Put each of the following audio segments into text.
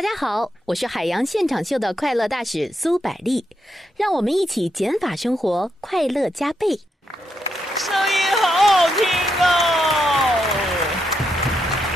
大家好，我是海洋现场秀的快乐大使苏百丽，让我们一起减法生活，快乐加倍。声音好好听哦！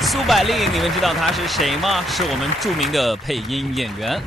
苏百丽，你们知道她是谁吗？是我们著名的配音演员，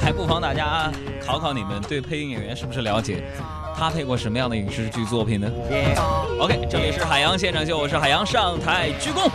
还不妨大家考考你们对配音演员是不是了解？他配过什么样的影视剧作品呢？OK，这里是海洋现场秀，我是海洋，上台鞠躬。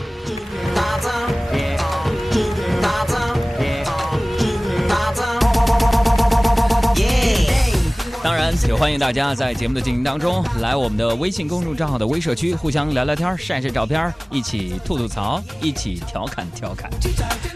也欢迎大家在节目的进行当中来我们的微信公众账号的微社区，互相聊聊天、晒晒照片，一起吐吐槽，一起调侃调侃。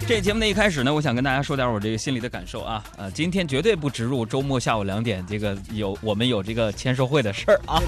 这节目的一开始呢，我想跟大家说点我这个心里的感受啊，呃，今天绝对不植入周末下午两点这个有我们有这个签售会的事儿啊。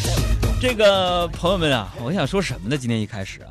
这个朋友们啊，我想说什么呢？今天一开始啊，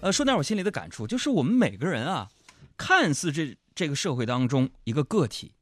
呃，说点我心里的感触，就是我们每个人啊，看似这这个社会当中一个个体，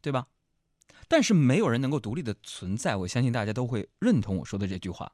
对吧？但是没有人能够独立的存在，我相信大家都会认同我说的这句话。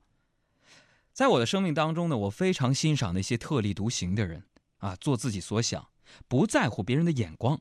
在我的生命当中呢，我非常欣赏那些特立独行的人啊，做自己所想，不在乎别人的眼光。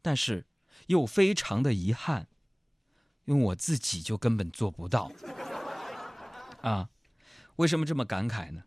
但是又非常的遗憾，因为我自己就根本做不到。啊，为什么这么感慨呢？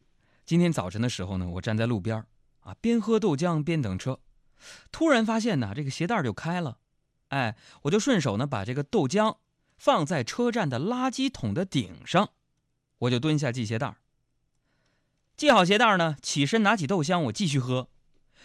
今天早晨的时候呢，我站在路边啊，边喝豆浆边等车，突然发现呢，这个鞋带就开了。哎，我就顺手呢，把这个豆浆放在车站的垃圾桶的顶上，我就蹲下系鞋带系好鞋带呢，起身拿起豆香，我继续喝。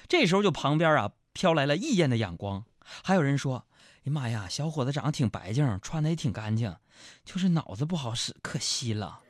这时候就旁边啊飘来了异样的眼光，还有人说：“哎妈呀，小伙子长得挺白净，穿的也挺干净，就是脑子不好使，可惜了。”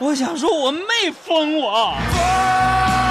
我想说，我没疯我。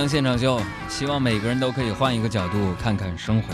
海洋现场秀，希望每个人都可以换一个角度看看生活。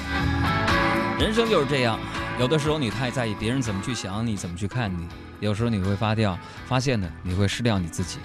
人生就是这样，有的时候你太在意别人怎么去想你，怎么去看你；有时候你会发掉，发现呢，你会失掉你自己。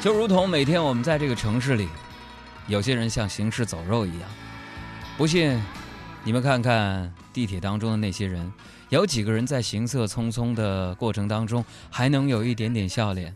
就如同每天我们在这个城市里，有些人像行尸走肉一样。不信，你们看看地铁当中的那些人，有几个人在行色匆匆的过程当中还能有一点点笑脸？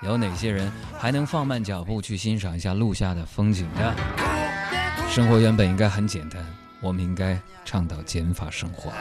有哪些人还能放慢脚步去欣赏一下路下的风景呢？生活原本应该很简单，我们应该倡导减法生活。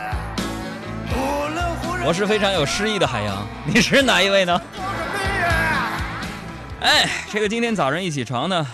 我是非常有诗意的海洋，你是哪一位呢？哎，这个今天早上一起床呢，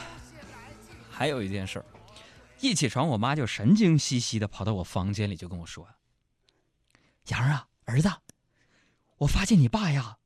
还有一件事儿，一起床我妈就神经兮兮的跑到我房间里就跟我说：“阳啊，儿子，我发现你爸呀，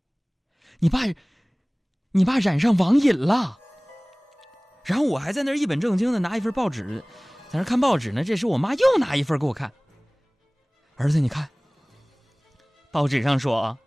你爸。”你爸染上网瘾了，然后我还在那儿一本正经的拿一份报纸，在那看报纸呢。这时我妈又拿一份给我看，儿子，你看，报纸上说啊，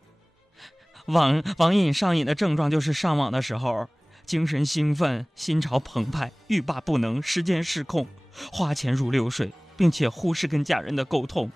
网网瘾上瘾的症状就是上网的时候精神兴奋、心潮澎湃、欲罢不能、时间失控、花钱如流水，并且忽视跟家人的沟通。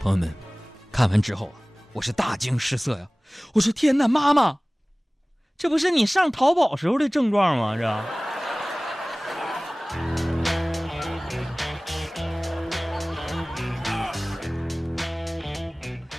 朋友们，看完之后啊，我是大惊失色呀！我说天哪，妈妈！这不是你上淘宝时候的症状吗？这，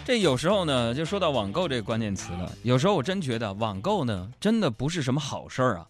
这有时候呢，就说到网购这个关键词了。有时候我真觉得网购呢，真的不是什么好事儿啊。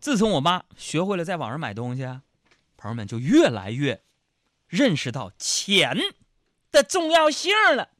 自从我妈学会了在网上买东西，朋友们就越来越认识到钱的重要性了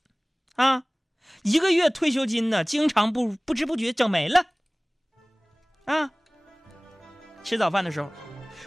啊！一个月退休金呢，经常不不知不觉整没了。啊！吃早饭的时候，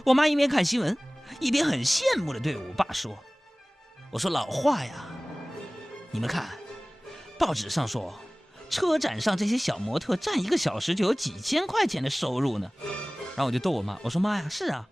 我妈一边看新闻，一边很羡慕的对我爸说：“我说老话呀，你们看，报纸上说，车展上这些小模特站一个小时就有几千块钱的收入呢。”然后我就逗我妈，我说：“妈呀，是啊，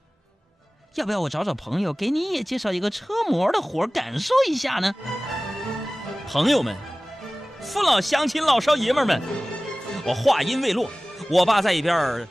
要不要我找找朋友，给你也介绍一个车模的活感受一下呢？”朋友们，父老乡亲、老少爷们们，我话音未落。我爸在一边儿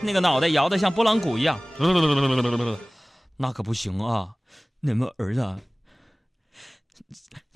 那个脑袋摇得像拨浪鼓一样。那可不行啊！你们儿子，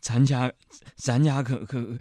咱家咱家可可，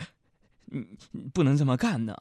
不能这么干呢。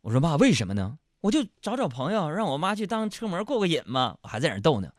我说爸，为什么呢？我就找找朋友，让我妈去当车模过个瘾嘛。我还在那逗呢。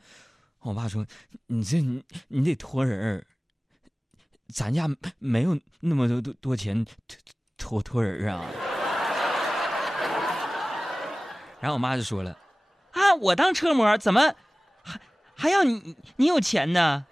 我爸说：“你这你你得托人儿，咱家没有那么多多多钱托托托人啊。”然后我妈就说了：“啊，我当车模怎么还还要你你有钱呢？”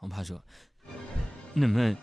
我爸说：“那么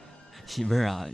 媳妇儿啊，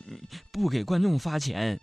不给观众发钱。”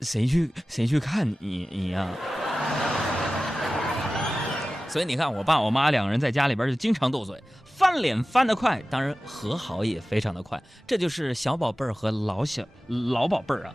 谁去谁去看你你呀？所以你看，我爸我妈两个人在家里边就经常斗嘴，翻脸翻得快，当然和好也非常的快。这就是小宝贝儿和老小老宝贝儿啊。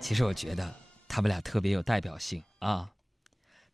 其实我觉得他们俩特别有代表性啊，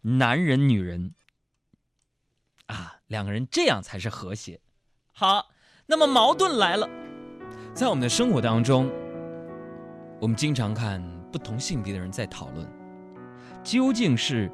男人女人啊，两个人这样才是和谐。好，那么矛盾来了，在我们的生活当中。我们经常看不同性别的人在讨论，究竟是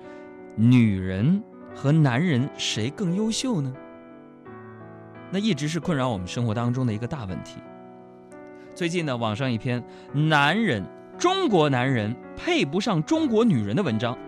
女人和男人谁更优秀呢？那一直是困扰我们生活当中的一个大问题。最近呢，网上一篇“男人中国男人配不上中国女人”的文章，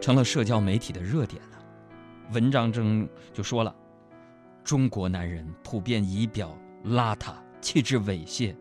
成了社交媒体的热点了。文章中就说了，中国男人普遍仪表邋遢、气质猥亵，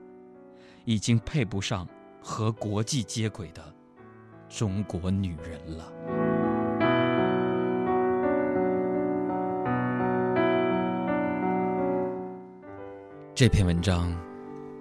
已经配不上。和国际接轨的中国女人了。这篇文章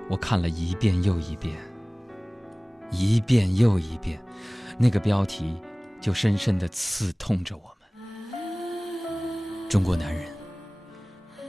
我看了一遍又一遍，一遍又一遍，那个标题就深深的刺痛着我们。中国男人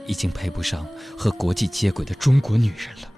已经配不上和国际接轨的中国女人了。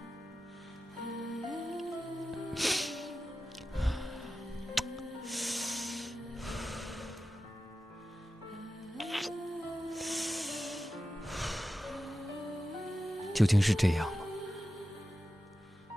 究竟是这样吗？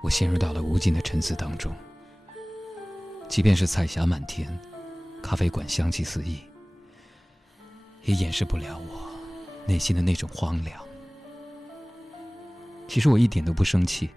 我陷入到了无尽的沉思当中。即便是彩霞满天，咖啡馆香气四溢，也掩饰不了我内心的那种荒凉。其实我一点都不生气，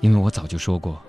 因为我早就说过，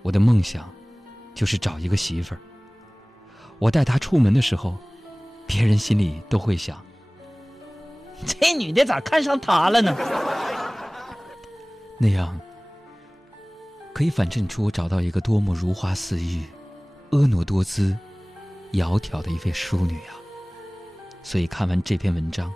我的梦想就是找一个媳妇儿。我带她出门的时候，别人心里都会想。这女的咋看上他了呢？那样可以反衬出我找到一个多么如花似玉、婀娜多姿、窈窕的一位淑女啊！所以看完这篇文章，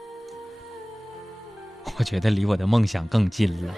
我觉得离我的梦想更近了。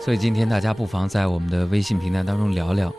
所以今天大家不妨在我们的微信平台当中聊聊。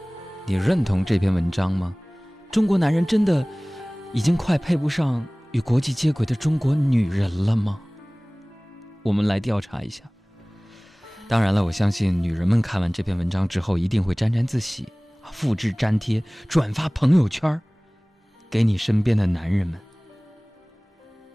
你认同这篇文章吗？中国男人真的已经快配不上与国际接轨的中国女人了吗？我们来调查一下。当然了，我相信女人们看完这篇文章之后一定会沾沾自喜，复制粘贴转发朋友圈，给你身边的男人们。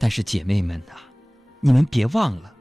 但是姐妹们啊，你们别忘了。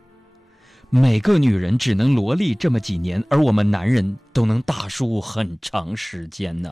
每个女人只能萝莉这么几年，而我们男人都能大叔很长时间呢。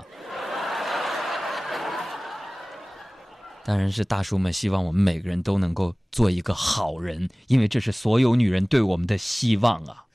当然是大叔们希望我们每个人都能够做一个好人，因为这是所有女人对我们的希望啊。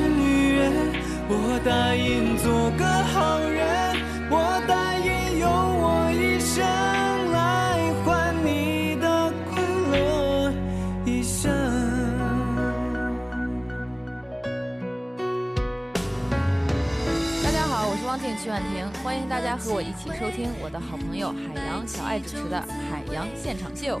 婉婷，欢迎大家和我一起收听我的好朋友海洋小爱主持的《海洋现场秀》。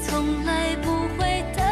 从来不会等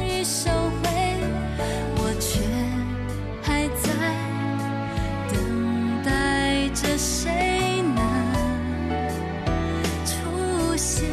于收回，我却。着谁能出现？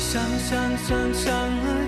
伤伤伤伤了几回，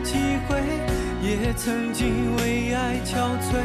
也曾经为爱憔悴，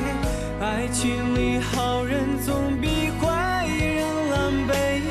爱情里好人总比坏人狼狈，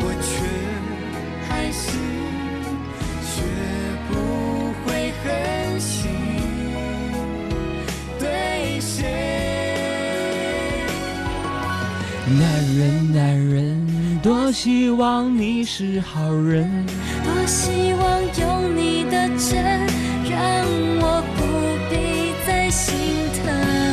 我却还是学不会狠心，对谁？男人男人，多希望你是好人，多希望用你的真。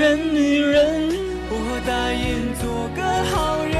人，女人，我答应做个好人，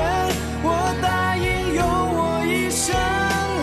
我答应用我一生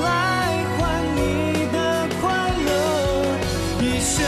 来换你的快乐一生。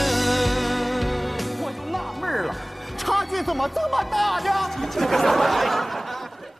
我就纳闷了，差距怎么这么大呢？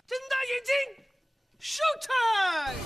睁大眼睛，show time！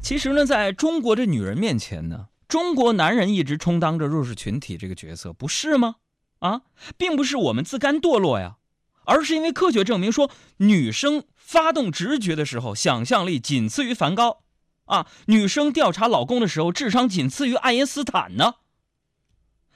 其实呢，在中国这女人面前呢，中国男人一直充当着弱势群体这个角色，不是吗？啊，并不是我们自甘堕落呀，而是因为科学证明说，女生发动直觉的时候，想象力仅次于梵高，啊，女生调查老公的时候，智商仅次于爱因斯坦呢。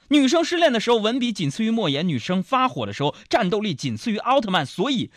女生失恋的时候，文笔仅次于莫言；女生发火的时候，战斗力仅次于奥特曼。所以，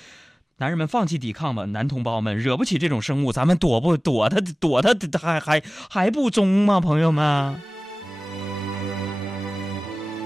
男人们放弃抵抗吧，男同胞们，惹不起这种生物，咱们躲不躲他，躲他还还还不中吗？朋友们，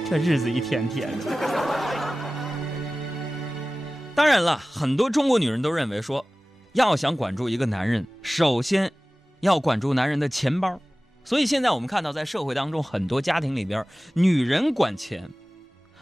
这日子一天天的。当然了，很多中国女人都认为说，要想管住一个男人，首先要管住男人的钱包。所以现在我们看到，在社会当中，很多家庭里边，女人管钱，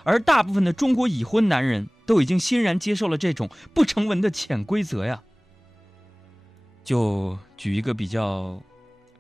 而大部分的中国已婚男人都已经欣然接受了这种不成文的潜规则呀。就举一个比较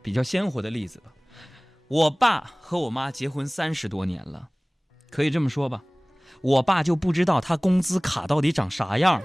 比较鲜活的例子吧，我爸和我妈结婚三十多年了，可以这么说吧，我爸就不知道他工资卡到底长啥样。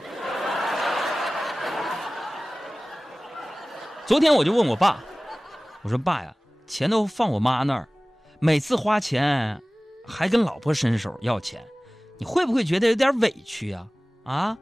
昨天我就问我爸，我说爸呀。钱都放我妈那儿，每次花钱还跟老婆伸手要钱，你会不会觉得有点委屈呀？啊，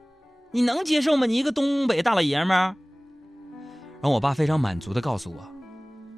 你能接受吗？你一个东北大老爷们儿。然后我爸非常满足的告诉我，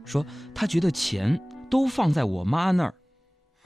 说他觉得钱都放在我妈那儿，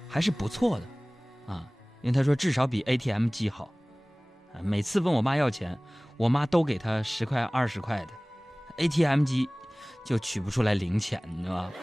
还是不错的，因为他说至少比 ATM 机好，啊，每次问我妈要钱，我妈都给他十块二十块的，ATM 机就取不出来零钱，你知道吧？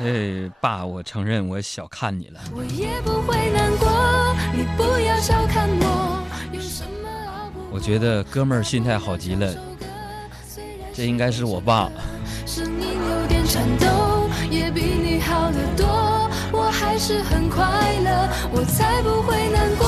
哎，爸，我承认我小看你了。我也不会难过，你不要小看我。用什么熬不过我觉得哥们儿心态好极了，这应该是我爸。声音有点颤抖，也比你好得多。我还是很快乐，我才不会难过。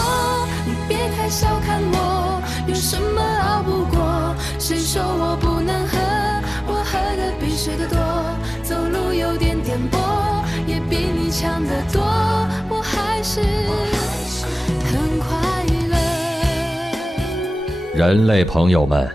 你别太小看我，有什么熬不过？谁说我不能喝？我喝的比谁的多，走路有点颠簸，也比你强得多。我还是很快乐。人类朋友们，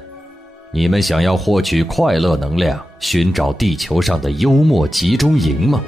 你们想要获取快乐能量，寻找地球上的幽默集中营吗？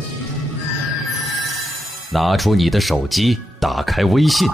拿出你的手机，打开微信，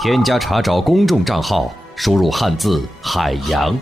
添加查找公众账号，输入汉字“海洋”，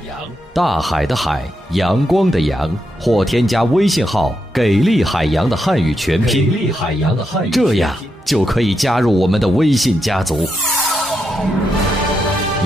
大海的海，阳光的阳，或添加微信号“给力海洋”的汉语全拼，给力海洋的汉语，这样就可以加入我们的微信家族。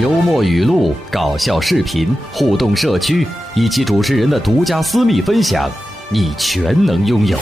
幽默语录、搞笑视频、互动社区以及主持人的独家私密分享，你全能拥有。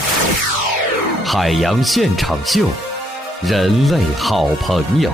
海洋现场秀，人类好朋友。